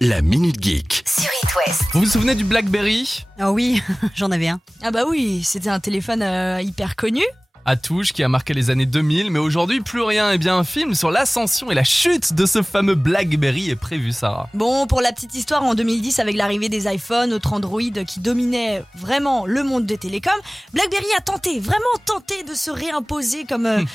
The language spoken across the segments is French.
La Minute Geek. sur It West. Vous vous souvenez du BlackBerry? Ah oui, j'en avais un. Ah bah oui, c'était un téléphone euh, hyper connu. à touche qui a marqué les années 2000, mais aujourd'hui plus rien. Et bien un film sur l'ascension et la chute de ce fameux BlackBerry est prévu, Sarah. Bon, pour la petite histoire, en 2010, avec l'arrivée des iPhones, autres Android qui dominaient vraiment le monde des télécoms, BlackBerry a tenté, vraiment tenté de se réimposer comme... euh,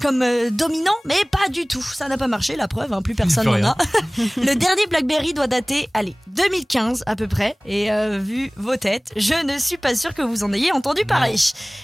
Comme euh, dominant, mais pas du tout. Ça n'a pas marché, la preuve, hein, plus personne n'en a. le dernier BlackBerry doit dater, allez, 2015 à peu près. Et euh, vu vos têtes, je ne suis pas sûre que vous en ayez entendu parler.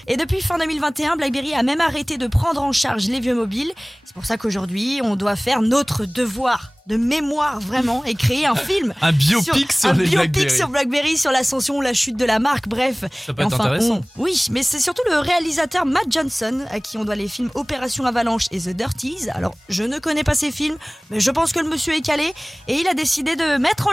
Et depuis fin 2021, BlackBerry a même arrêté de prendre en charge les vieux mobiles. C'est pour ça qu'aujourd'hui, on doit faire notre devoir de mémoire vraiment et créer un film. Un biopic sur, un les biopic BlackBerry. sur BlackBerry, sur l'ascension, la chute de la marque, bref. Ça peut être enfin, intéressant. on- oui, mais c'est surtout le réalisateur Matt Johnson à qui on doit les films Opération Avalanche et The Dirties. Alors, je ne connais pas ces films, mais je pense que le monsieur est calé et il a décidé de mettre en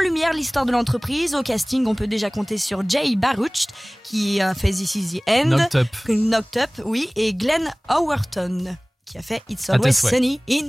lumière l'histoire de l'entreprise. Au casting, on peut déjà compter sur Jay Baruch qui a fait This Is the End, Knocked Up. Knocked Up, oui, et Glenn Howerton qui a fait It's Always. Sunny in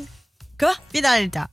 Quoi Philadelphia.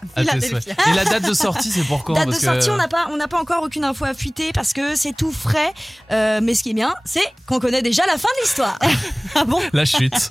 Souhaits. Et la date de sortie, c'est pour quand Date de que- sortie, on n'a pas, on n'a pas encore aucune info à fuiter parce que c'est tout frais. Euh, mais ce qui est bien, c'est qu'on connaît déjà la fin de l'histoire. ah bon? La chute.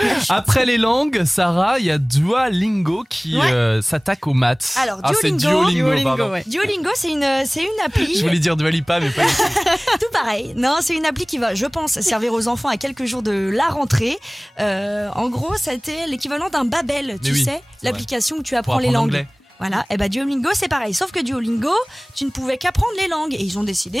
Après les langues, Sarah, il y a Duolingo qui Ouais. euh, s'attaque aux maths. Alors, Ah, c'est Duolingo- Duolingo, ouais. Duolingo, c'est une, c'est une appli. Je voulais dire Dualipa, mais pas tout. Pareil. Non, c'est une appli qui va, je pense, servir aux enfants à quelques jours de la rentrée. Euh, en gros, c'était l'équivalent d'un Babel, tu oui, sais, l'application où tu apprends les langues. Voilà, et bah Duolingo c'est pareil, sauf que Duolingo, tu ne pouvais qu'apprendre les langues et ils ont décidé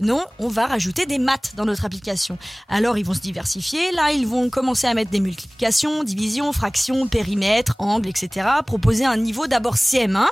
non, on va rajouter des maths dans notre application. Alors ils vont se diversifier, là ils vont commencer à mettre des multiplications, divisions, fractions, périmètres, angles, etc. Proposer un niveau d'abord CM1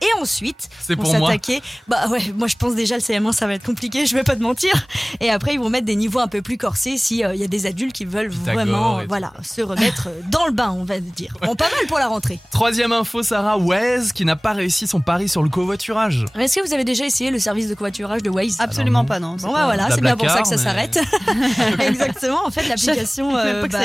et ensuite C'est pour s'attaquer. Bah ouais, moi je pense déjà le CM1 ça va être compliqué, je vais pas te mentir. Et après ils vont mettre des niveaux un peu plus corsés si il y a des adultes qui veulent Pythagore vraiment tout. voilà se remettre dans le bain on va dire. Bon pas mal pour la rentrée. Troisième info, Sarah, Waze qui n'a pas réussi son pari sur le covoiturage. Est-ce que vous avez déjà essayé le service de covoiturage de Waze? Absolument non. pas, non. Bon bah voilà, c'est bien pour ça que ça s'arrête. Exactement, en fait l'application... Je savais euh, pas que bah, ça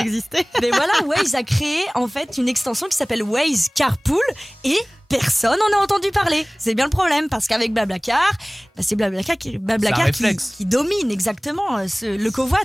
existait. mais voilà, Waze a créé en fait une extension qui s'appelle Waze Carpool et personne n'en a entendu parler. C'est bien le problème parce qu'avec Blablacar, bah, c'est Blablacar, qui, Blablacar qui, domine exactement euh, ce- le covoit.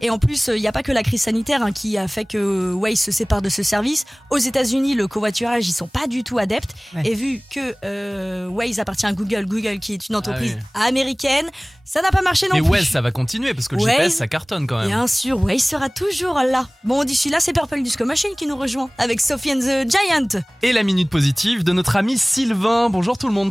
Et en plus, il n'y a pas que la crise sanitaire hein, qui a fait que Waze se sépare de ce service. Aux États-Unis, le covoiturage, ils sont pas du tout adeptes. Ouais. Et vu que euh, Waze appartient à Google, Google qui est une entreprise Ah américaine, ça n'a pas marché non Mais plus. Waze, ça va continuer parce que le Waze, GPS, ça cartonne quand même. Bien sûr, Waze sera toujours là. Bon, d'ici là, c'est Purple Disco Machine qui nous rejoint avec Sophie and the Giant. Et la minute positive de notre ami Sylvain. Bonjour tout le monde,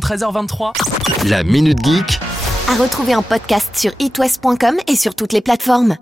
13h23. La Minute Geek. À retrouver en podcast sur itwest.com et sur toutes les plateformes.